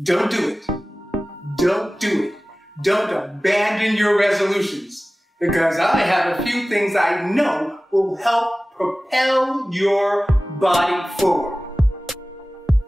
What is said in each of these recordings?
Don't do it. Don't do it. Don't abandon your resolutions because I have a few things I know will help propel your body forward.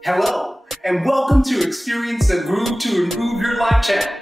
Hello, and welcome to Experience the Groove to Improve Your Life channel.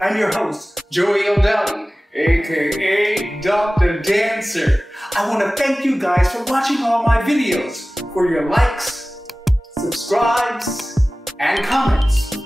I'm your host, Joey L. Dowdy, aka Dr. Dancer. I want to thank you guys for watching all my videos, for your likes, subscribes, and comments.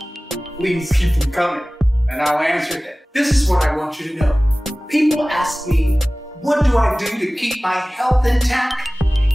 Please keep them coming, and I'll answer them. This is what I want you to know. People ask me, what do I do to keep my health intact?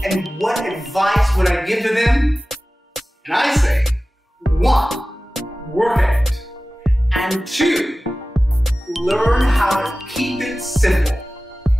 And what advice would I give to them? And I say, one, work at it. And two, learn how to keep it simple.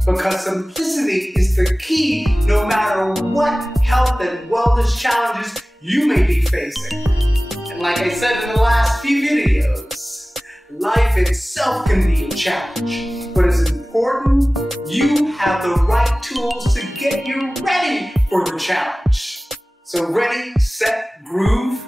Because simplicity is the key no matter what health and wellness challenges you may be facing. Like I said in the last few videos, life itself can be a challenge. But it's important you have the right tools to get you ready for the challenge. So ready, set, groove,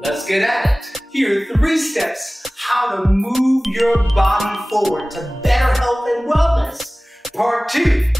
let's get at it. Here are three steps how to move your body forward to better health and wellness. Part two.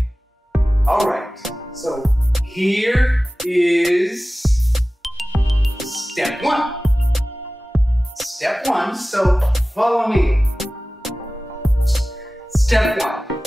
All right, so here is step one. Step one, so follow me. Step one.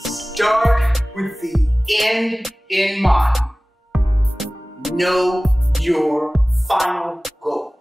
Start with the end in mind. Know your final goal.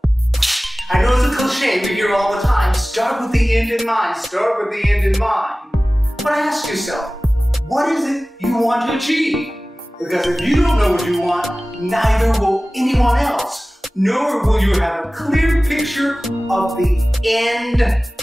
I know it's a cliche we hear all the time, start with the end in mind, start with the end in mind. But ask yourself, what is it you want to achieve? Because if you don't know what you want, neither will anyone else, nor will you have a clear picture of the end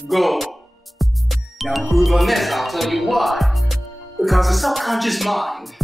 goal. Now groove on this, I'll tell you why. Because the subconscious mind,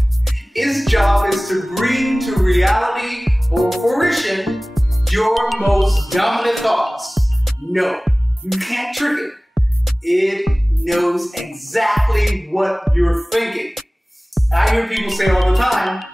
its job is to bring to reality or fruition your most dominant thoughts. No, you can't trick it. It knows exactly what you're thinking. I hear people say all the time,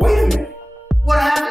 wait a minute, what happened?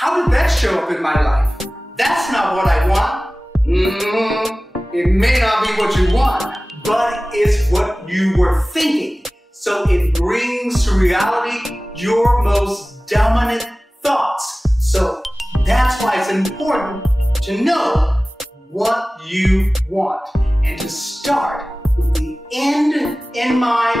How did that show up in my life? That's not what I want. Mm, it may not be what you want, but it's what you were thinking. So it brings to reality your most dominant thoughts. So that's why it's important to know what you want and to start with the end in mind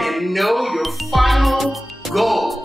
and know your final goal.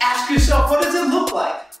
Ask yourself, what does it look like?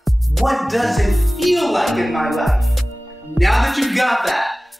What does it feel like in my life? Now that you've got that,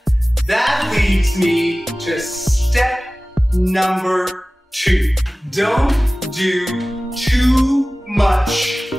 that leads me to step number two. Don't do too much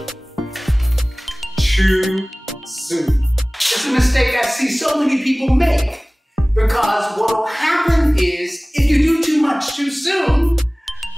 too soon. It's a mistake I see so many people make. Because what will happen is, if you do too much too soon,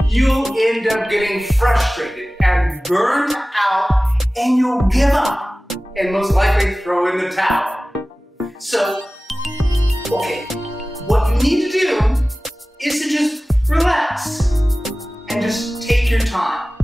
you'll end up getting frustrated and burned out, and you'll give up, and most likely throw in the towel. So, okay, what you need to do is to just relax and just take your time.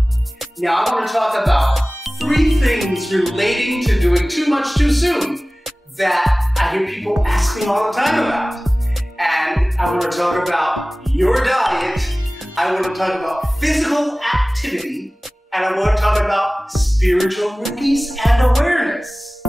Now I want to talk about three things relating to doing too much too soon that I hear people ask me all the time about. And I want to talk about your diet, I want to talk about physical activity, and I want to talk about spiritual release and awareness.